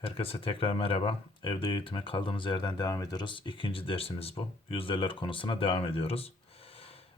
Herkese tekrar merhaba. Evde eğitime kaldığımız yerden devam ediyoruz. İkinci dersimiz bu. Yüzdeler konusuna devam ediyoruz.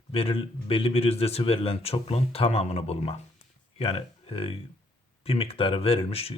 Beril, belli bir yüzdesi verilen çokluğun tamamını bulma. Yani e, bir miktarı verilmiş.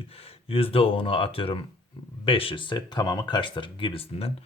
Yüzde onu atıyorum 5 ise tamamı kaçtır gibisinden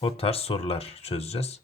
o tarz sorular çözeceğiz.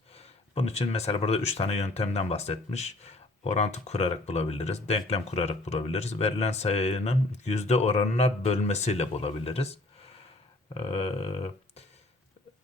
Bunun için mesela burada 3 tane yöntemden bahsetmiş. Orantı kurarak bulabiliriz. Denklem kurarak bulabiliriz. Verilen sayının yüzde oranına bölmesiyle bulabiliriz. Ee,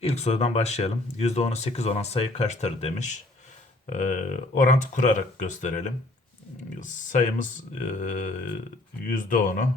ilk sorudan başlayalım. Yüzde onu 8 olan sayı kaçtır demiş. Ee, orantı kurarak gösterelim. Sayımız e, yüzde onu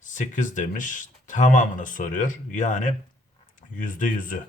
8 demiş. Tamamını soruyor. Yani yüzde yüzü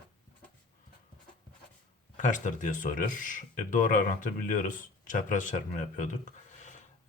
kaçtır diye soruyor. E, doğru orantı biliyoruz. Çapraz çarpma yapıyorduk.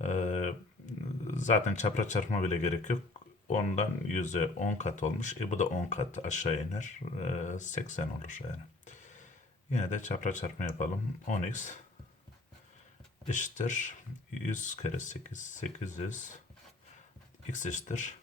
Ee, zaten çapraz çarpma bile gerek yok. Ondan yüze 10 kat olmuş. E bu da 10 kat aşağı iner. Ee, 80 olur yani. Yine de çapraz çarpma yapalım. 10x eşittir 100 kere 8 800 x eşittir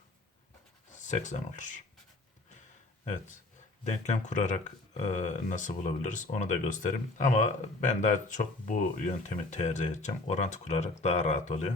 80 olur. Evet. Denklem kurarak e, nasıl bulabiliriz onu da göstereyim. Ama ben daha çok bu yöntemi tercih edeceğim. Orantı kurarak daha rahat oluyor.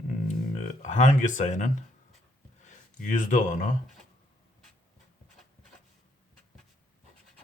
Hmm, Hangi sayının %10'u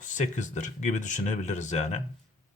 8'dir gibi düşünebiliriz yani.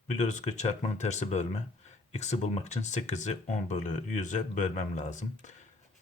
Biliyoruz ki çarpmanın tersi bölme. X'i bulmak için 8'i 10 bölü 100'e bölmem lazım.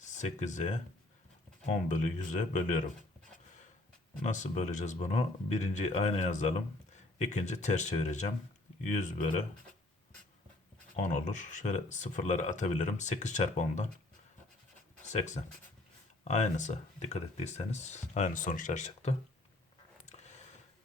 8'i 10 bölü 100'e bölüyorum. Nasıl böleceğiz bunu? Birinci aynı yazalım. İkinci ters çevireceğim. 100 bölü 10 olur. Şöyle sıfırları atabilirim. 8 çarpı 10'dan 80. Aynısı. Dikkat ettiyseniz aynı sonuçlar çıktı.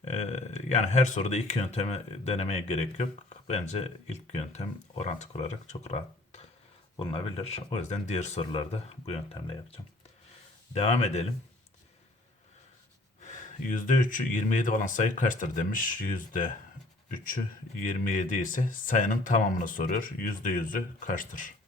Ee, yani her soruda iki yöntemi denemeye gerek yok. Bence ilk yöntem orantı kurarak çok rahat bulunabilir. O yüzden diğer sorularda bu yöntemle yapacağım. Devam edelim. %3'ü 27 olan sayı kaçtır demiş. %3'ü 27 ise sayının tamamını soruyor. %100'ü kaçtır?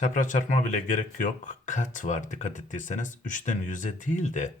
Çapraz çarpma bile gerek yok. Kat var dikkat ettiyseniz. 3'ten 100'e değil de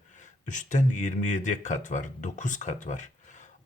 3'ten 27'ye kat var. 9 kat var.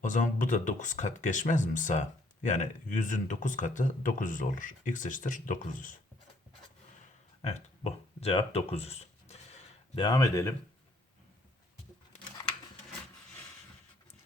O zaman bu da 9 kat geçmez mi sağ? Yani 100'ün 9 katı 900 olur. X eşittir 900. Evet bu. Cevap 900. Devam edelim.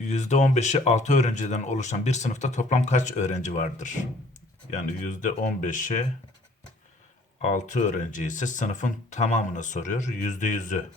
%15'i 6 öğrenciden oluşan bir sınıfta toplam kaç öğrenci vardır? Yani %15'i 6 öğrenci ise sınıfın tamamını soruyor. %100'ü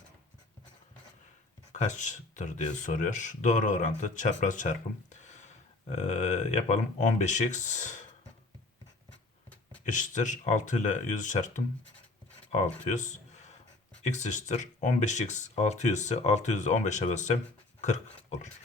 kaçtır diye soruyor. Doğru orantı çapraz çarpım. Ee, yapalım. 15x eşittir 6 ile 100'ü çarptım. 600. x eşittir 15x 600 ise 600'ü 15'e bölsem 40 olur.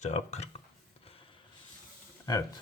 Cevap 40. Evet.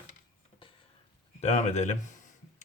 Devam edelim.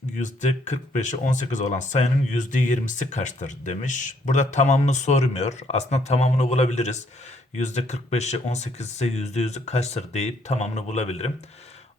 %45'i 18 olan sayının %20'si kaçtır demiş. Burada tamamını sormuyor. Aslında tamamını bulabiliriz. %45'i 18 ise %100'ü kaçtır deyip tamamını bulabilirim.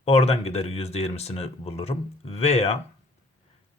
Oradan gider %20'sini bulurum. Veya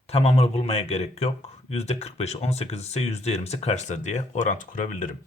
tamamını bulmaya gerek yok. %45'i 18 ise %20'si kaçtır diye orantı kurabilirim.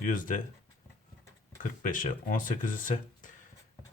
%45'i 18 ise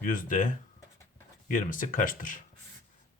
%20'si kaçtır?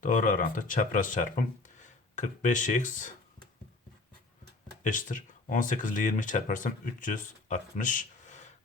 Doğru orantı çapraz çarpım 45x eşittir. 18 ile 20 çarparsam 360.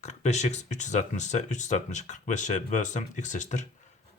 45x 360 ise 360 45'e bölsem x eşittir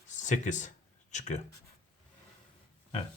8 çıkıyor. Evet.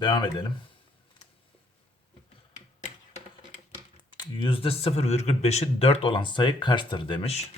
Devam edelim. %0,5'i 4 olan sayı kaçtır demiş.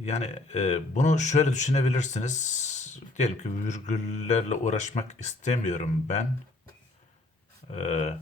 Yani e, bunu şöyle düşünebilirsiniz. Diyelim ki virgüllerle uğraşmak istemiyorum ben. E,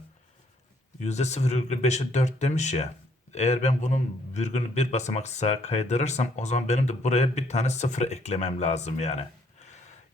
%0,5'i 4 demiş ya. Eğer ben bunun virgülünü bir basamak sağa kaydırırsam o zaman benim de buraya bir tane sıfır eklemem lazım yani.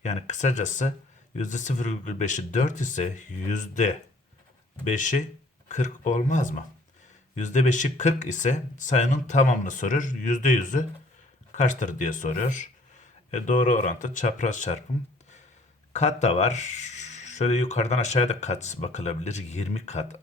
Yani kısacası %0,5'i 4 ise %5'i 40 olmaz mı? %5'i 40 ise sayının tamamını soruyor. %100'ü kaçtır diye soruyor. E doğru orantı çapraz çarpım. Kat da var. Şöyle yukarıdan aşağıya da kat bakılabilir. 20 kat.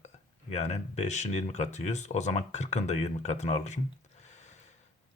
Yani 5'in 20 katı 100. O zaman 40'ın da 20 katını alırım.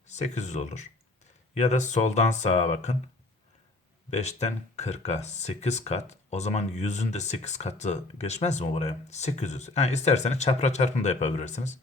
800 olur. Ya da soldan sağa bakın. 5'ten 40'a 8 kat. O zaman 100'ün de 8 katı geçmez mi buraya? 800. Yani isterseniz çapra çarpım da yapabilirsiniz.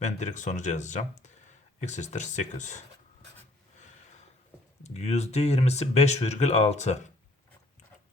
Ben direkt sonucu yazacağım. X eşittir 800. %20'si 5,6.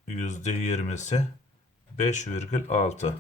%20'si 5,6.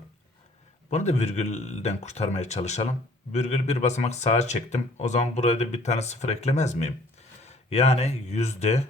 Bunu da virgülden kurtarmaya çalışalım. Virgül bir basamak sağa çektim. O zaman buraya da bir tane sıfır eklemez miyim? Yani yüzde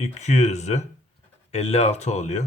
200'ü 56 oluyor.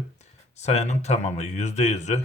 Sayının tamamı yüzde yüzü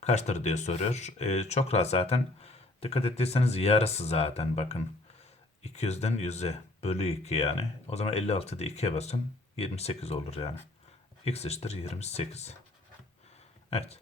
kaçtır diye soruyor. Ee, çok rahat zaten. Dikkat ettiyseniz yarısı zaten bakın. 200'den 100'e bölü 2 yani. O zaman 56'da 2'ye basın. 28 olur yani. X eşittir 28. Evet.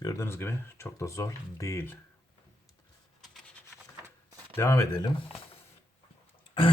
Gördüğünüz gibi çok da zor değil. Devam edelim.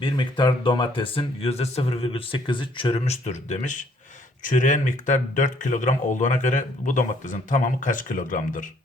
Bir miktar domatesin %0,8'i çürümüştür demiş. Çürüyen miktar 4 kilogram olduğuna göre bu domatesin tamamı kaç kilogramdır?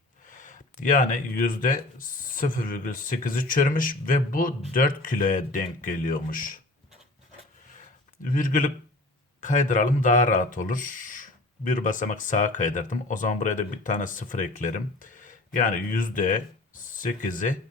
Yani %0,8'i çürümüş ve bu 4 kiloya denk geliyormuş. Virgülü kaydıralım daha rahat olur. Bir basamak sağa kaydırdım. O zaman buraya da bir tane sıfır eklerim. Yani %8'i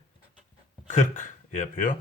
40 yapıyor.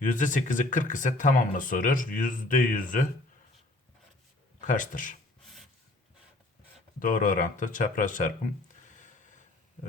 %8'i 40 ise tamamını soruyor. %100'ü kaçtır? Doğru orantı. Çapraz çarpım. Ee,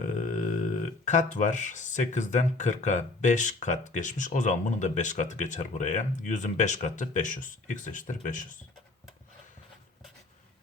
kat var. 8'den 40'a 5 kat geçmiş. O zaman bunun da 5 katı geçer buraya. 100'ün 5 katı 500. X eşittir 500.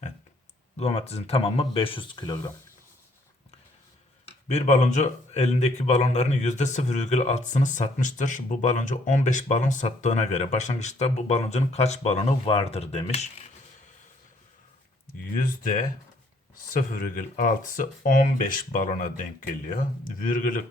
Evet. Domatesin tamamı 500 kilogram. Bir baloncu elindeki balonların %0,6'sını satmıştır. Bu baloncu 15 balon sattığına göre başlangıçta bu baloncunun kaç balonu vardır demiş. %0,6'sı 15 balona denk geliyor. Virgülü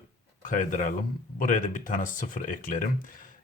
kaydıralım. Buraya da bir tane sıfır eklerim.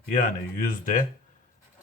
Yani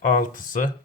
%6'sı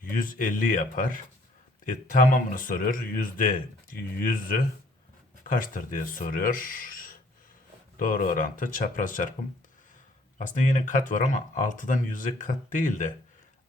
150 yapar. E, tamamını soruyor. %100'ü kaçtır diye soruyor. Doğru orantı. Çapraz çarpım. Aslında yine kat var ama 6'dan 100'e kat değil de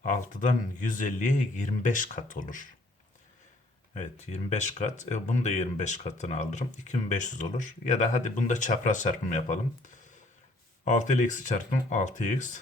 6'dan 150'ye 25 kat olur. Evet 25 kat. E, bunu da 25 katını alırım. 2500 olur. Ya da hadi bunu da çapraz çarpım yapalım. 6 ile x'i çarptım. 6x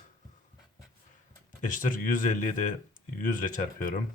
eşittir 150'yi de 100 ile çarpıyorum.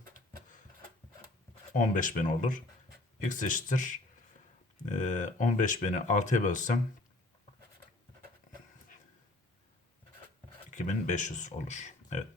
15.000 olur. x eşittir e, 15.000'i 6'ya bölsem 2500 olur. Evet.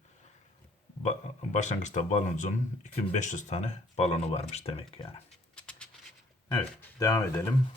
Ba başlangıçta baloncunun 2500 tane balonu varmış demek yani. Evet. Devam edelim.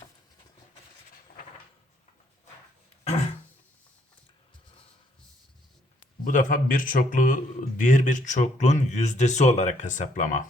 Bu defa bir çokluğu diğer bir çokluğun yüzdesi olarak hesaplama.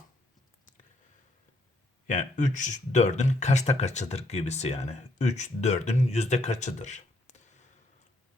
Yani 3 4'ün kaçta kaçıdır gibisi yani. 3 4'ün yüzde kaçıdır.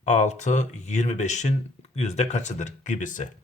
6 25'in yüzde kaçıdır gibisi.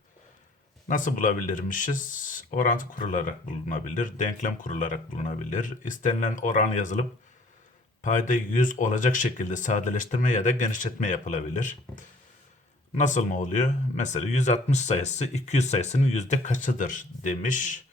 Nasıl bulabilirmişiz? Orantı kurularak bulunabilir, denklem kurularak bulunabilir. İstenilen oran yazılıp payda 100 olacak şekilde sadeleştirme ya da genişletme yapılabilir. Nasıl mı oluyor? Mesela 160 sayısı 200 sayısının yüzde kaçıdır demiş.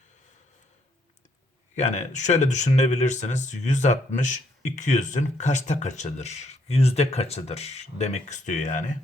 Yani şöyle düşünebilirsiniz. 160 200'ün kaçta kaçıdır? Yüzde kaçıdır demek istiyor yani.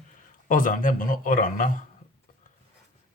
O zaman ben bunu oranla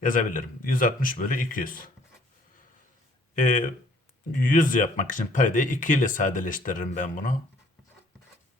yazabilirim. 160 bölü 200. Ee, 100 yapmak için paydayı 2 ile sadeleştiririm ben bunu.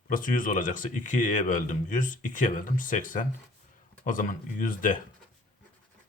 Burası 100 olacaksa 2'ye böldüm 100. 2'ye böldüm 80. O zaman yüzde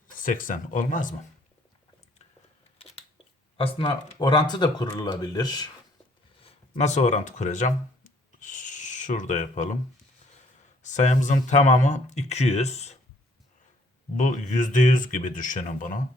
80 olmaz mı? Aslında orantı da kurulabilir. Nasıl orantı kuracağım? Şurada yapalım. Sayımızın tamamı 200. Bu %100 gibi düşünün bunu.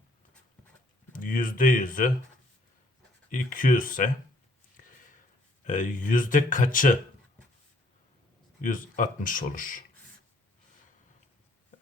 %100'ü 200 ise e, yüzde kaçı 160 olur.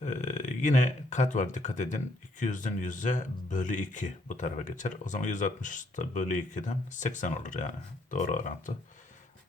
Ee, yine kat var dikkat edin. 200'den 100'e bölü 2 bu tarafa geçer. O zaman 160 da bölü 2'den 80 olur yani. Doğru orantı.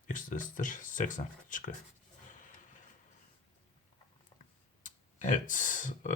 X eşittir 80 çıkıyor. Evet. e,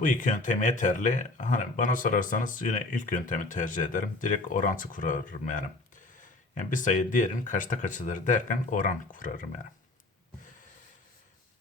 bu iki yöntem yeterli. Hani bana sorarsanız yine ilk yöntemi tercih ederim. Direkt orantı kurarım yani. Yani bir sayı diğerinin kaçta kaçıdır derken oran kurarım yani.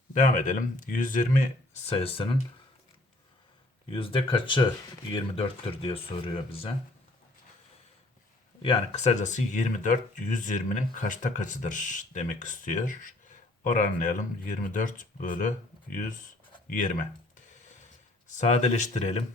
Devam edelim. 120 sayısının yüzde kaçı 24'tür diye soruyor bize. Yani kısacası 24 120'nin kaçta kaçıdır demek istiyor. Oranlayalım. 24 bölü 120. Sadeleştirelim.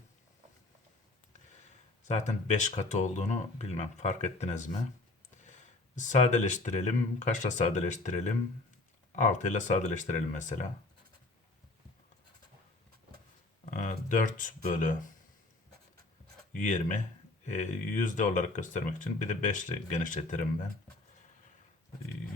Zaten 5 katı olduğunu bilmem fark ettiniz mi? Sadeleştirelim. Kaçla sadeleştirelim? 6 ile sadeleştirelim mesela. Ee, 4 bölü 20 Ee, yüzde olarak göstermek için bir de 5 ile genişletirim ben.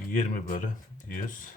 20 bölü 100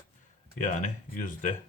yani yüzde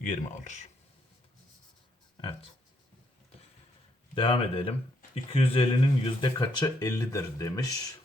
20 olur. Evet. Devam edelim. 250'nin yüzde kaçı 50'dir demiş.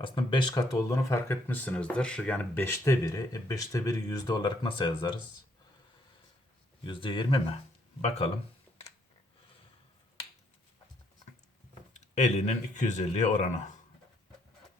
Aslında 5 kat olduğunu fark etmişsinizdir. Yani 5'te biri. E 5'te biri yüzde olarak nasıl yazarız? Yüzde 20 mi? Bakalım. 50'nin 250'ye oranı.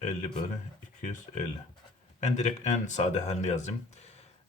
50 bölü 250. Ben direkt en sade halini yazayım.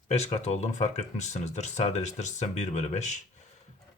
5 kat olduğunu fark etmişsinizdir. Sadeleştirirsem 1 bölü 5.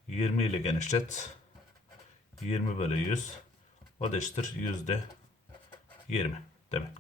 20 ile genişlet. 20 bölü 100. O da eşittir yüzde 20 demek.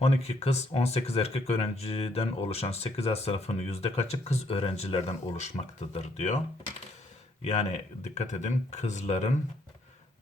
12 kız 18 erkek öğrenciden oluşan 8 sınıfının yüzde kaçı kız öğrencilerden oluşmaktadır diyor. Yani dikkat edin kızların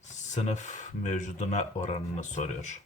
sınıf mevcuduna oranını soruyor.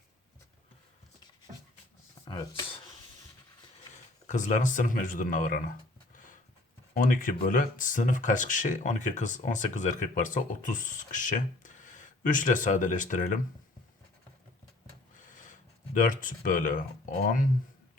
Evet. Kızların sınıf mevcuduna oranı. 12 bölü sınıf kaç kişi? 12 kız 18 erkek varsa 30 kişi. 3 ile sadeleştirelim. 4 bölü 10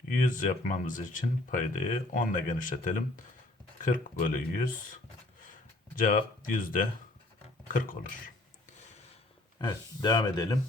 100 yapmamız için paydayı 10 ile genişletelim. 40 bölü 100 cevap yüzde 40 olur. Evet devam edelim.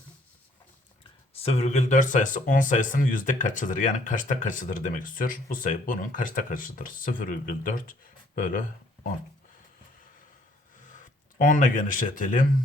0,4 sayısı 10 sayısının yüzde kaçıdır? Yani kaçta kaçıdır demek istiyor. Bu sayı bunun kaçta kaçıdır? 0,4 bölü 10. 10 ile genişletelim.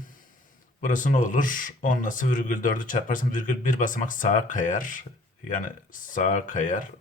Burası ne olur? 10 ile 0,4'ü çarparsam virgül bir basamak sağa kayar. Yani sağa kayar.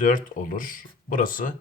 4 olur. Burası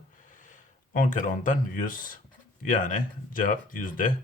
10 kere 10'dan 100. Yani cevap yüzde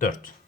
4.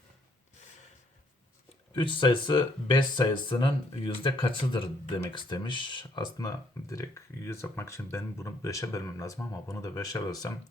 3 sayısı 5 sayısının yüzde kaçıdır demek istemiş. Aslında direkt 100 yapmak için benim bunu 5'e bölmem lazım ama bunu da 5'e bölsem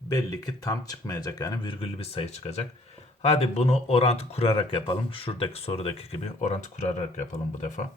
belli ki tam çıkmayacak yani virgüllü bir sayı çıkacak. Hadi bunu orantı kurarak yapalım. Şuradaki sorudaki gibi orantı kurarak yapalım bu defa.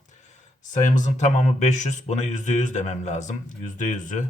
Sayımızın tamamı 500. Buna %100 demem lazım. %100'ü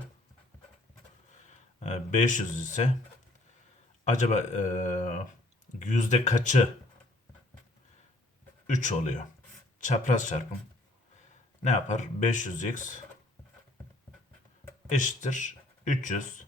500 e, ise acaba e, yüzde kaçı 3 oluyor. Çapraz çarpım ne yapar? 500x eşittir 300.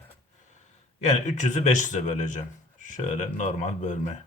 Yani 300'ü 500'e böleceğim. Şöyle normal bölme.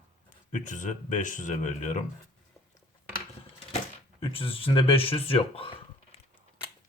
300'ü 500'e bölüyorum. 300 içinde 500 yok.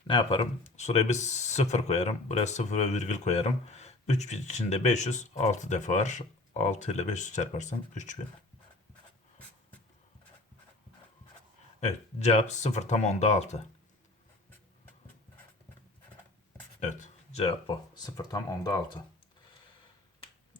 Ne yaparım? Şuraya bir 0 koyarım. Buraya 0 ve virgül koyarım. 3 içinde 500 6 defa var. 6 ile 500 çarparsam 3000. Evet cevap 0 tam onda 6. Evet cevap bu. 0 tam onda 6.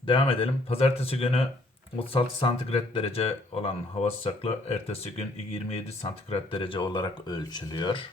Devam edelim. Pazartesi günü 36 santigrat derece olan hava sıcaklığı ertesi gün 27 santigrat derece olarak ölçülüyor.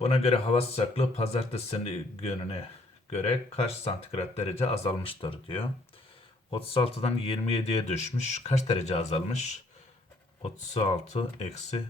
Buna göre hava sıcaklığı pazartesi gününe göre kaç santigrat derece azalmıştır diyor. 36'dan 27'ye düşmüş. Kaç derece azalmış? 36 eksi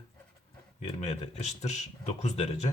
27 eşittir 9 derece.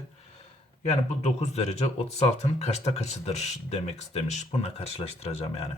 Yani bu 9 derece 36'nın kaçta kaçıdır demek istemiş. Bununla karşılaştıracağım yani.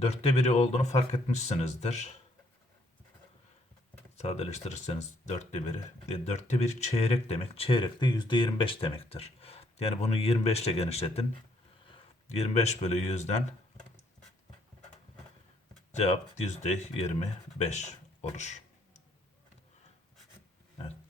Dörtte biri olduğunu fark etmişsinizdir. Sadeleştirirseniz dörtte biri. E, dörtte bir çeyrek demek. Çeyrek de yüzde 25 demektir. Yani bunu 25 ile genişletin. 25 bölü 100'den cevap yüzde 25 olur.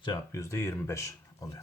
Cevap yüzde 25 oluyor.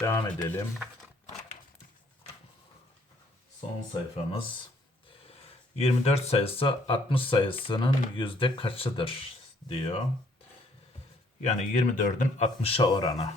Devam edelim. Son sayfamız. 24 sayısı 60 sayısının yüzde kaçıdır diyor. Yani 24'ün 60'a oranı.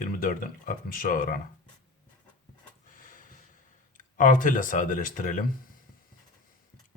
24'ün 60'a oranı. 6 ile sadeleştirelim.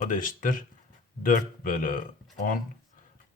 O da eşittir. 4 bölü 10.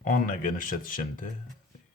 10 ile genişlet.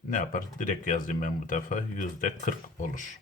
Ne yapar? Direkt yazayım ben bu defa. Yüzde 40 olur.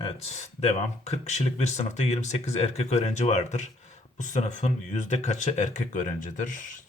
Evet, devam. 40 kişilik bir sınıfta 28 erkek öğrenci vardır. Bu sınıfın yüzde kaçı erkek öğrencidir?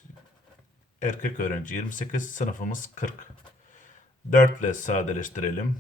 Erkek öğrenci 28, sınıfımız 40. 4 ile sadeleştirelim.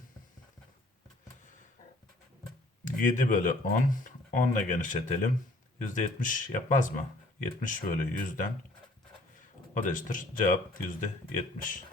7 bölü 10. 10 ile genişletelim. %70 yapmaz mı? 70 bölü 100'den. Eşittir. Cevap %70.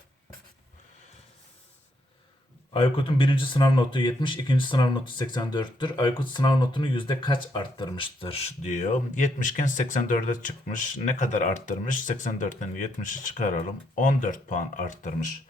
Aykut'un birinci sınav notu 70, ikinci sınav notu 84'tür. Aykut sınav notunu yüzde kaç arttırmıştır diyor. 70 iken 84'e çıkmış. Ne kadar arttırmış? 84'ten 70'i çıkaralım. 14 puan arttırmış.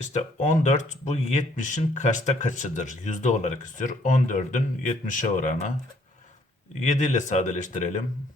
İşte 14 bu 70'in kaçta kaçıdır? Yüzde olarak istiyor. 14'ün 70'e oranı. 7 ile sadeleştirelim.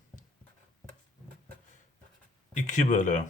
2 bölü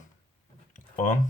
10.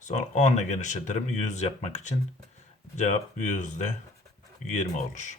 Sonra 10 ile genişletirim 100 yapmak için. Cevap yüzde 20 olur.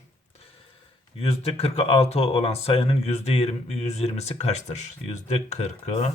Yüzde 46 olan sayının yüzde 20, 120'si kaçtır? Yüzde 40'ı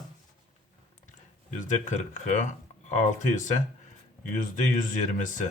yüzde 40'ı 6 ise yüzde 120'si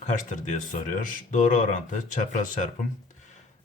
kaçtır diye soruyor. Doğru orantı çapraz çarpım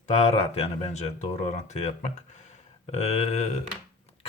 daha rahat yani bence doğru orantıyı yapmak. Ee,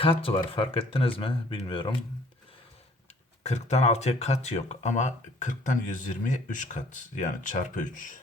kat var fark ettiniz mi bilmiyorum. 40'tan 6'ya kat yok ama 40'tan 120'ye 3 kat yani çarpı 3.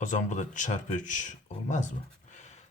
O zaman bu da çarpı 3 olmaz mı?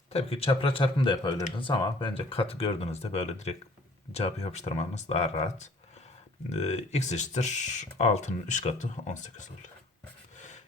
Tabii ki çapraz çarpım da yapabilirdiniz ama bence katı gördüğünüzde böyle direkt cevap yapıştırmanız daha rahat. Ee, x eşittir 6'nın 3 katı 18 oluyor.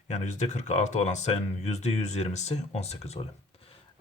Yani %46 olan sayının %120'si 18 oluyor.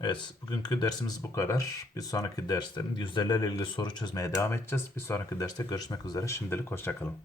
Evet, bugünkü dersimiz bu kadar. Bir sonraki derste yüzdelerle ilgili soru çözmeye devam edeceğiz. Bir sonraki derste görüşmek üzere. Şimdilik hoşçakalın.